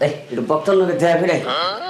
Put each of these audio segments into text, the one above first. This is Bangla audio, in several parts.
এই একটু বক্তর লোকে দেয়া ফিরে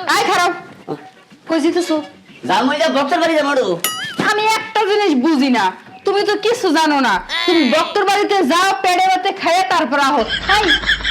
আয়। খারাপ। কই জিতেছো যা যা বক্তর বাড়ি যা আমি একটা জিনিস বুঝি না। তুমি তো কিছু জানো না। তুমি ডক্টর বাড়িতে যাও পেড়ে বাতে খাইয়ে তারপর আহো। হাই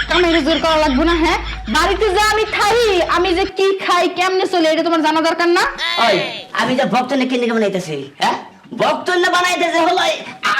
কামের জোর করা লাগবে না হ্যাঁ? বাড়িতে যা আমি খাই। আমি যে কি খাই কেমনে চলে এটা তোমার জানা দরকার না? ওই আমি যা বক্তর না কিনে বানাইতেছি হ্যাঁ? বক্তর না বানাইতেছে হলো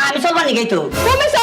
আমি চলবা নি তো? তুমি তো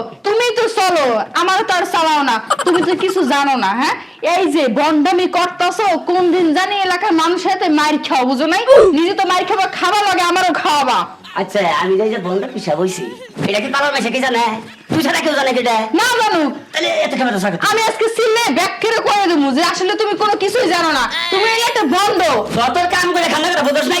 তুমি তো চলো আমার তো আর চালাও না তুমি তো কিছু জানো না হ্যাঁ? এই যে বন্ডামি করতেছো কোন দিন জানি এলাকার মানুষের হাতে মার খাওয়া বুঝো নাই? নিজে তো মার খাবা খাওয়া লাগে আমারও খাওয়াবা। আচ্ছা আমি যে বন্ধ পিসা বইছি। এটা কি পালার মাসে কি জানে? তুই ছাড়া কেউ জানে কেটা? না জানো। তাহলে এত কেমন সাথে আমি আজকে সিলে ব্যাক করে করে দেবো যে আসলে তুমি কোনো কিছুই জানো না। তুমি একটা বন্ধ। যতর কাম করে খান্না করে নাই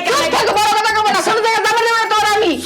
থাকো, বড় কথা কবে না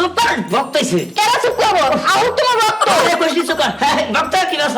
আমি সুপার বক্তইছে কেন চুপ করব? আউট তোমার রক্ত। আরে কইছি সুপার বক্ত কি বাস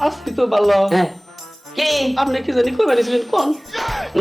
আজকে তো ভালো হ্যাঁ। কি? আপনি কি জানি কই বানিয়েছিলেন কোন?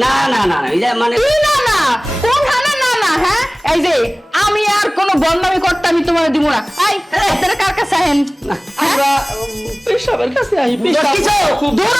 না না না না এই মানে না না? কোন খানা না না হ্যাঁ? এই যে আমি আর কোনো বন্ডামি করতে আমি তোমার দিব না। এই এদের কার কাছে আহেন? আমরা পেশাবের কাছে আই পেশাব দূর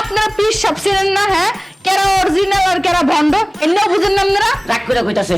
আপনার চিনেন না হ্যাঁ কেরা অরিজিনাল আর কেরা ভন্ড এমনিও বুঝেন না আপনারা রাগ করে কইতাছে।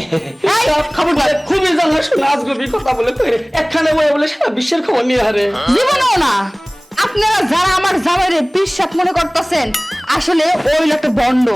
খবরদার খুবই জানা শোনা আজগবি কথা বলে কই? রে একখানে বলে বলে সারা বিশ্বের খবর নিয়ে হারে জীবনেও না। আপনারা যারা আমার জামাইরে বিশ্বাস মনে করতেছেন আসলে ওই লোকটা বন্ড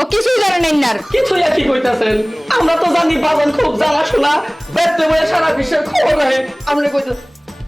ও কিছুই জানেন না কিছু কি কইতাছেন। আমরা তো জানি বাজান খুব জানা শোনা। বেতে বলে সারা বিশ্বের খবর রাখে আপনি কইতা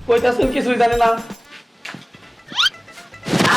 কইতাছেন কিছুই জানে না।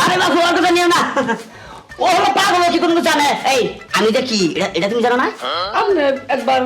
আরে বাবু কথা নিও না। ও হলো পাগল কি কোনো জানে? এই আমি যে কি এটা- এটা তুমি জানো না? আপনি একবার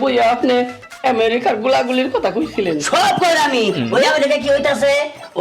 বইয়া আপনি আমেরিকার গুলাগুলির কথা কইছিলেন। সব আমি। ওই আমেরিকা কি হইতাছে?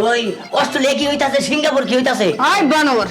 ওই অস্ট্রেলিয়া কি হইতাছে? সিঙ্গাপুর কি হইতাছে? আই বানর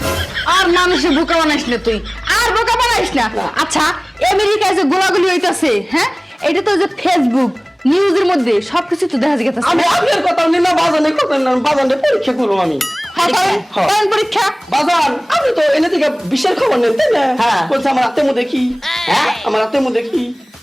আর মানুষের বোকা বানাইস না তুই। আর বোকা বানাইস না। আচ্ছা আমেরিকায় যে গোলাগুলি হইতাছে হ্যাঁ? এটা তো যে ফেসবুক নিউজের মধ্যে সবকিছু তো দেখা যাচ্ছে আমি আপনার কথা নি না বাজানে কথা না বাজানে পরীক্ষা করব আমি। করেন, হ্যাঁ। করেন পরীক্ষা। বাজান আপনি তো এনে থেকে বিশ্বের খবর নেন তাই না? হ্যাঁ। বলছে আমার হাতের মধ্যে কি? হ্যাঁ? আমার মধ্যে কি?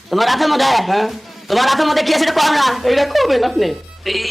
তোমার হাতের মধ্যে? হ্যাঁ। তোমার হাতের মধ্যে কি আছে এটা কর না। আপনি?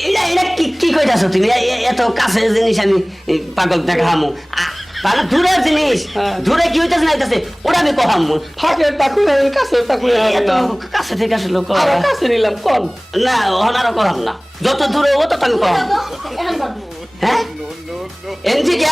এটা এটা কি কি কইতাছো তুমি? এ- এ- এত কাছের জিনিস আমি পাগল দেখা হামু আ- মানে দূরের জিনিস। দূরে কি হইতাছে না হইতাছে ওরা আমি কহামু। ফাঁকের তাকুয়ে কাছে তাকুয়ে কাছে থেকে আসলে কাছে নিলাম কোন? না ওখানে আরও করাম না। যত দূরে ও তত আমি করাম হ্যাঁ? এনজি কে?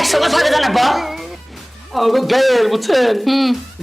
একশো বছর আগে জানাব। আমাকে গায়ের বুঝছেন?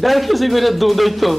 দেড় কেজি করে দুধ হইতো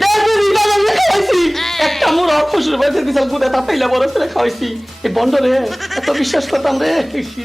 দেড় কেজি বাজার খাওয়াইছি একটা মোর অফসর বাজার বিশাল গুদে তা পাইলা বড় ছেলে খাওয়াইছি। এই বন্ধ রে এত বিশ্বাস করতাম রে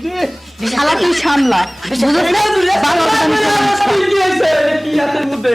রে। শালা তুই সামলা কথা আমি। কি হাতের মধ্যে?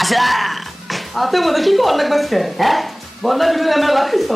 আচ্ছা কি কর লাগবে হ্যাঁ? বন্যা বিগুলো আমরা লাগাইছ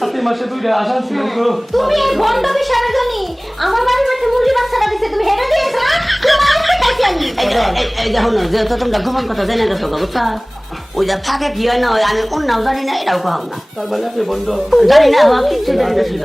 হাতে মাসে দুইটা আসান ছিল তুমি এই ভণ্ড বিষয়ের জন্য আমার বাড়ির মধ্যে মুরগি বাচ্চাটা দিছে তুমি হেরে দিয়েছ এই দেখো না যেহেতু তোমরা গোপন কথা জেনে গেছো বুঝছা ওই যে থাকে কি হয় না আমি অন্যও জানি না এটাও কহাম না মানে জানি না হওয়া কিচ্ছু জানি না ছিল।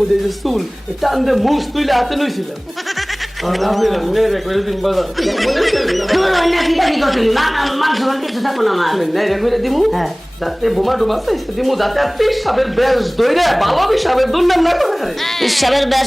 মধ্যে যে চুল টান দিয়ে মুখ তুইলে হাতে লইছিলাম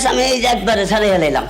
আমি একবারে হেলাইলাম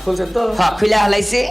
হ্যাঁ খুলে হেলাইছি।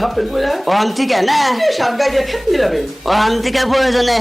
হাফ প্যান্ট পরে? ওখান থেকে না। ওখান থেকে প্রয়োজনে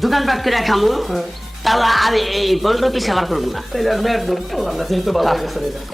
দোকানপাট করে খামু। হ্যাঁ। তাহলে আমি এই বন্ধ কি সেবার করব না।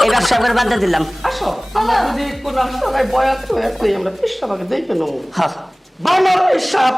এই ব্যবসা করে বাদ দিলাম। আসো আমরা যদি কোনো রাস্তায় বয়াত তো আমরা পিস সাবাকে দেখে নেব। হ্যাঁ। বানর সাপ।